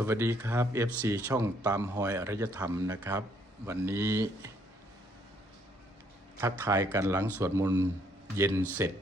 สวัสดีครับ FC ช่องตามหอยอรยธรรมนะครับ วันนี้ ทักทายกันหลังสวดมนต์เย็นเสร็จ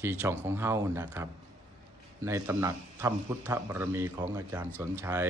ที่ช่องของเฮ้านะครับ ในตำหนักถ้ำพุทธบารมีของอาจารย์สนชัย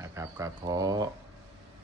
นะครับก็ขอ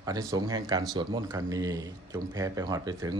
อานิสงส์แห่งการสวดมนต์ครั้งนี้ จงแผ่ไปหอดไปถึง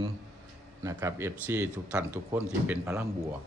นะครับ FC ทุกท่านทุกคนที่เป็นพลังบวก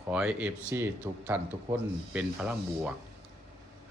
ขอให้เอฟซีทุกท่านทุกคนเป็นพลังบวก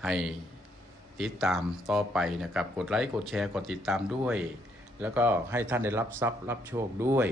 ให้ติดตามต่อไปนะครับ กดไลค์กดแชร์กดติดตามด้วย แล้วก็ให้ท่านได้รับทรัพย์รับโชคด้วย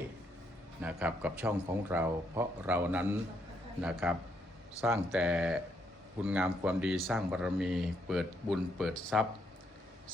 นะครับกับช่องของเรา เพราะเรานั้นนะครับสร้างแต่คุณงามความดีสร้างบารรมีเปิดบุญเปิดทรัพย์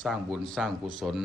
สร้างบุญสร้างกุศล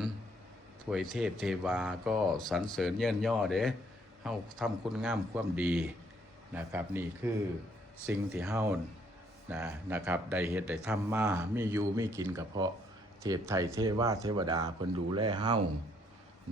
ถวยเทพเทวาก็สรรเสริญเยื่นย่อเด้เฮาทำคุณงามความดีนะครับ นี่คือสิ่งที่เฮา นะนะครับได้เฮ็ดได้ทำมามีอยู่มีกินกับเพาะเทพไทยเทวาเทวดาเพิ่นดูแลเฮา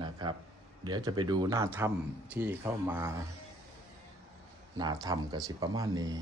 นะครับ เดี๋ยวจะไปดูหน้าถ้ำที่เข้ามาหน้าถ้ำก็สิประมาณนี้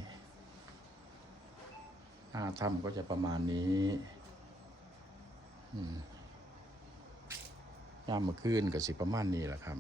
หน้าถ้ำก็จะประมาณนี้ย่ามมาขึ้นกับสิประมาณนี้แหละครับ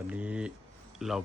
อนนี้เรา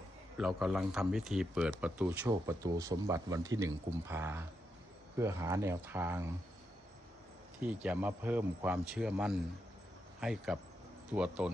เรากำลังทำพิธีเปิดประตูโชคประตูสมบัติวันที่หนึ่งกุมภาเพื่อหาแนวทาง ที่จะมาเพิ่มความเชื่อมั่นให้กับตัวตน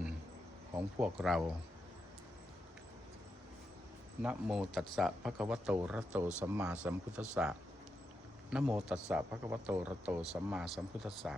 ของพวกเรา นะโมตัสสะภะคะวะโตระโตสัมมาสัมพุทธัสสะนะโมตัสสะภะคะวะโตระโตสัมมาสัมพุทธัสสะ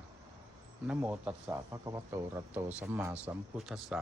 นะโมตัสสะภะคะวะโตระหะโตสัมมาสัมพุทธัสสะ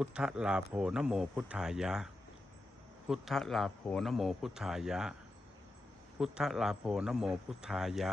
พุทธลาโภนโมพุทธายะ พุทธลาโภนโมพุทธายะ พุทธลาโภนโมพุทธายะ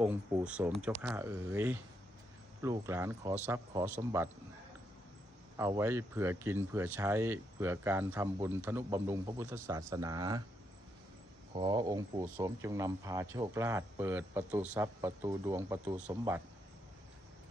องค์ปู่โสมเจ้าข้าเอ๋ย ลูกหลานขอทรัพย์ขอสมบัติ เอาไว้เผื่อกินเผื่อใช้เผื่อการทำบุญธนุบำรุงพระพุทธศาสนา ขอองค์ปู่โสมจงนำพาโชคลาภเปิดประตูทรัพย์ประตูดวงประตูสมบัติ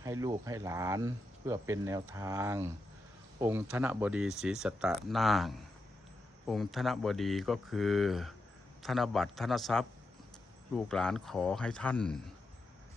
ให้ลูกให้หลานเพื่อเป็นแนวทาง องค์ธนบดีศรีสตตะนาง องค์ธนบดีก็คือ ธนบัตรธนทรัพย์ ลูกหลานขอให้ท่าน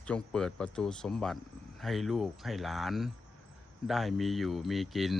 จงเปิดประตูสมบัติให้ลูกให้หลาน ได้มีอยู่มีกิน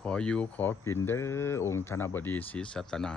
ขออยู่ขอกินเด้อองค์ธนบดีศรีสัตนา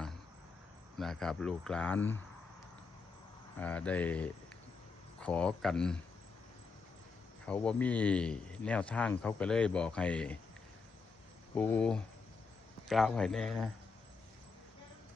นะครับลูกหลานได้ขอกัน เขาว่ามีแนวทางเขาก็เลยบอกให้ ปูกล่าวให้แน่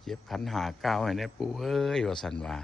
เจ็บขันหากล่าวให้แน่ปูเอ้ยว่าสันว่า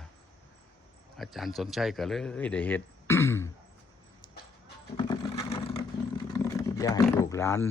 อาจารย์สนใจก็เลยได้เห็ดย่าให้ลูกหลาน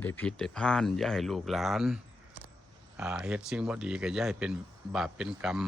ได้ผิดได้พลาดย่าให้ลูกหลานเฮ็ดสิ่งบ่ดีก็ย่าให้เป็นบาปเป็นกรรม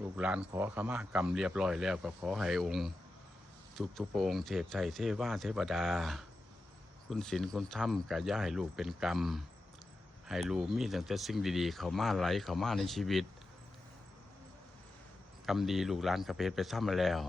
ลูกหลานขอขมากรรมเรียบร้อยแล้วก็ขอให้องค์ทุกทุกองค์เทพไทยเทวาเทวดา คุณศีลคุณธรรมก็ย่าให้ลูกเป็นกรรม ให้ลูกมีตั้งแต่สิ่งดีๆ เขามาไหลเขามาในชีวิต กรรมดีลูกหลานกระเพชไปทำมาแล้ว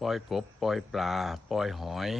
ปล่อยกบปล่อยปลา ปล่อยหอย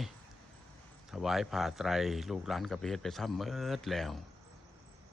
ถวายผ่าไตร ลูกหลานกระเพชไปทำเมิดแล้ว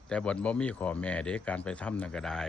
แต่บนบ่มีขอแม่เด็กการไปทำนั่นก็ได้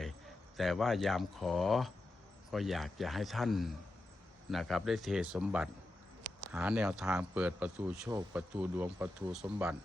แต่ว่ายามขอก็อยากจะให้ท่านนะครับได้เทสมบัติ หาแนวทางเปิดประตูโชค ประตูดวงประตูสมบัติ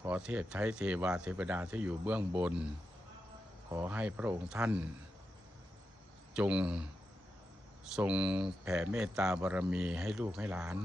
ขอเทพไทยเทวาเทวดาที่อยู่เบื้องบน ขอให้พระองค์ท่าน จงทรงแผ่เมตตาบารมีให้ลูกให้หลาน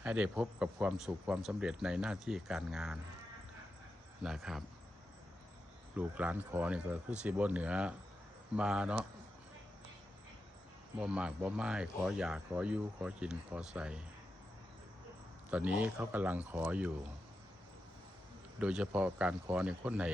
ให้ได้พบกับความสุขความสำเร็จในหน้าที่การงานนะครับ ลูกหลานขอเนี่ยก็คือสิบนเหนือมาเนาะ บ่มากบ่ไม้ขออยากขออยู่ขอกินขอใส่ ตอนนี้เขากำลังขออยู่ โดยเฉพาะการขอในคนไหน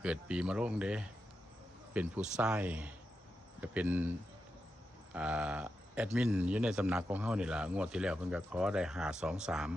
เกิดปีมะโรงเด้เป็นผู้ใช้ก็เป็นอแอดมินอยู่ในตำนักของเขานี่แหละงวดที่แล้วเพิ่นก็ขอได้หาสองสาม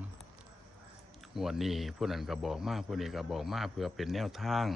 งวดนี้ผู้นั้นก็บอกมากผู้นี้ก็บอกมากเพื่อเป็นแนวทาง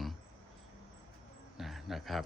นะนะครับ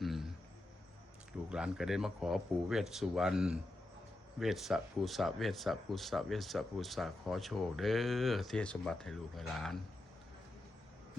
อืม ลูกหลานก็ได้มาขอปู่เวสสุวรรณเวสสะภูสะเวสสะภูสะเวสสะภูสะขอโชคเด้อเทศสมบัติให้ลูกให้หลาน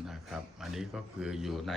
นะครับ อันนี้ก็คืออยู่ใน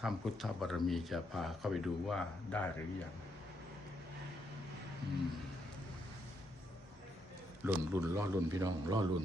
ถ้ำพุทธบารมีจะพาเข้าไปดูว่าได้หรือยังอืมลุ่นลุ่นล่อลุ่นพี่น้องล่อลุ่น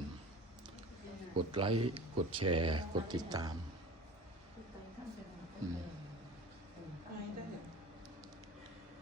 กดไลค์ กดแชร์ กดติดตาม อืม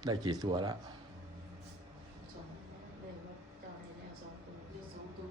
ได้กี่ตัวละสองเรียกว่าเจ้าในแนวสองตัวเรียกสองตัว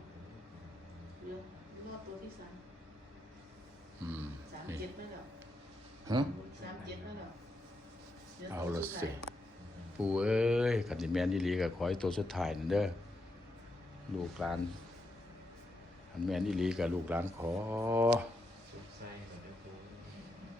เดี๋ยวรอบตัวที่สามอืมสามนี่เจ็ดไม่แล้วฮะสามเจ็ดไม่แล้วดี๋ยวเอาละตัวดสิท้ายปูเอ้ยขันสิแมนดีหลีกับขอให้ตัวสุดท้ายนั่นเด้อลูกหลานขันแมนดีหลีกับลูกหลานขอสุดไส้กับไอ้ปู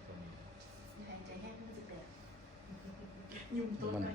ตัวนี้ หายใจแห้งเพิ่งจะแตก ยุ่งตัวมันไป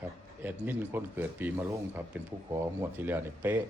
ครับแอดมินคนเกิดปีมะโรงครับ เป็นผู้ของวดที่แล้วนี่เป๊ะ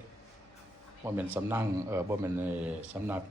ว่าเป็นสำนักเออว่าเป็นในสำนัก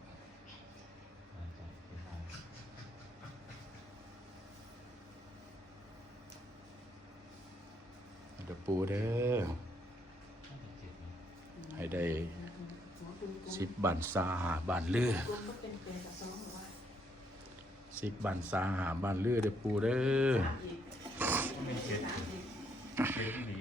เดี๋ยวปูเด้อให้ได้หัวเป็นกลมสิบบันซาหาบันเลือกลมก็เป็นเปรย์กับสองหรือว่าสิบบันซาหาบันเลือเด้อปูเด้ออีกก็ไม่ เจ็ดเจ็ดที่ดี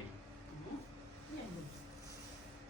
เนี่ยหนึ่ง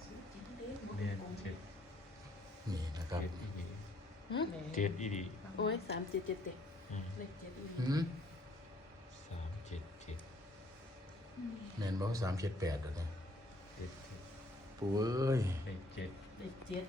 สิบจิตเล็กเรียนเจ็ดนี่นะครับเจ็ดที่ดีเจ็ดที่ดีโอ้ยสามเจ็ดเจ็ดเต็มเลขเจ็ดอีกหืมสามเจ็ดเจ็ดแมนบอกสามเจ็ดแปดเลยเจ็ดเจ็ดปูเอ้ยเลขเจ็ดเลขเจ็ด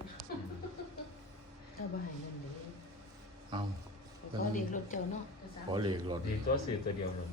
ถ้าบ่ให้เงินเลยเอาขอเด็กรถเจ้าเนาะขอเหลขรถดีตัวสื่อตัวเดียวหลง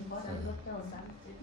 เลยขอเด็กรถเจ้าสามเจ็ด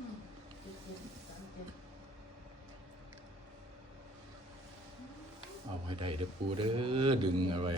เจ็ดเจ็ดสามเจ็ดเอาให้ได้เด้อปูเด้อดึงเอาไว้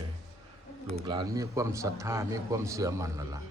ลูกหลานมีความศรัทธามีความเสื่อมันแล้วล่ะ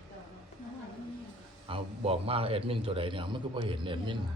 เอาบอกมาแอดมินตัวใดเนี่ยมันก็พอเห็นแอดมินมา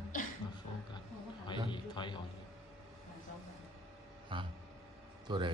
เข้ากันถอยอีกถอยออกอีกฮะตัวใด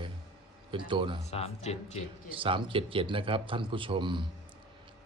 เป็นตัวนะสามเจ็ดเจ็ดสามเจ็ดเจ็ดนะครับ ท่านผู้ชม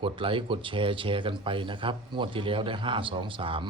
กดไลค์กดแชร์แชร์กันไปนะครับ งวดที่แล้วได้ห้าสองสาม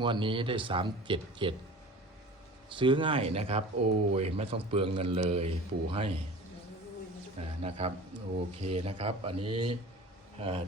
งวดนี้ได้สามเจ็ดเจ็ดซื้อง่ายนะครับ โอ้ยไม่ต้องเปลืองเงินเลยปู่ให้นะครับโอเคนะครับ อันนี้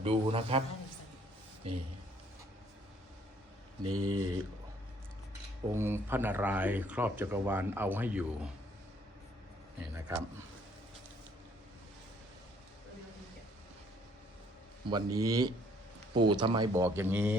ดูนะครับนี่นี่องค์พระนารายณ์ครอบจักรวาลเอาให้อยู่นี่นะครับ วันนี้ปู่ทำไมบอกอย่างนี้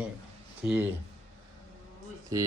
ที่ที่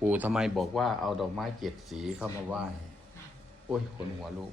ปู่ทำไมบอกว่าเอาดอกไม้เจ็ดสีเข้ามาไหว้โอ้ยขนหัวลูก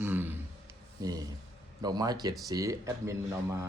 อืม นี่ ดอกไม้เจ็ดสีแอดมินมันเอามา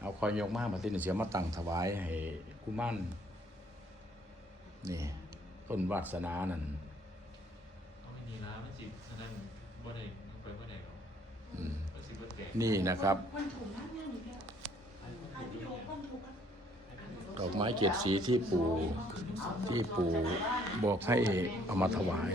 เอาคอยยกมามาที่หนึ่งเสียมาตั้งถวายให้กุมั่นนี่ต้นวาสนานั่นเอาไม่มีร้านมันจิบอันนั้นบ่ได้เอาไปบ่ได้หรอก อืม ก็สิบ่แตก นี่นะครับมันถูกมากยังอีกแล้วอันนี้ถูกมันถูกกันดอกไม้เจ็ดสีที่ปู่ที่ปู่บอกให้เอามาถวาย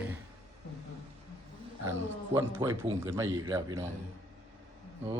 อันควนพวยพุ่งขึ้นมาอีกแล้วพี่น้องโอ้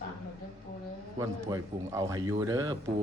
สามหมดเลยปูเลยควนพวยพุ่งเอาให้อยู่เด้อปู่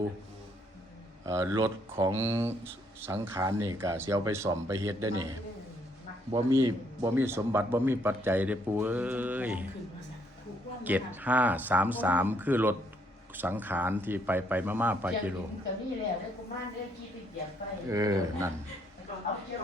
รถของสังขารนี่ก็เสียวไปซ่อมไปเฮ็ดได้นี่บ่มีบ่มีสมบัติบ่มีปัจจัยเด้ปู่เอ้ย เจ็ดห้าสามสามคือรถสังขารที่ไปไปมาม่าไปกิโลเออ นั่น เอาเกี่ยว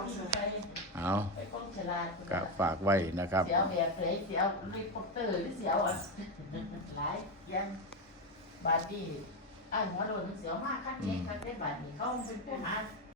อาไปกองฉลาดกะฝากไว้นะครับ เสียวแบบไหนเสียวรีพอร์เตอร์หรือเสียวอะหลายยังบาดนี้ไอ้หัวโดนเสียวมากคัดเค้กคัดได้บาดนี้เขาเป็นผู้หา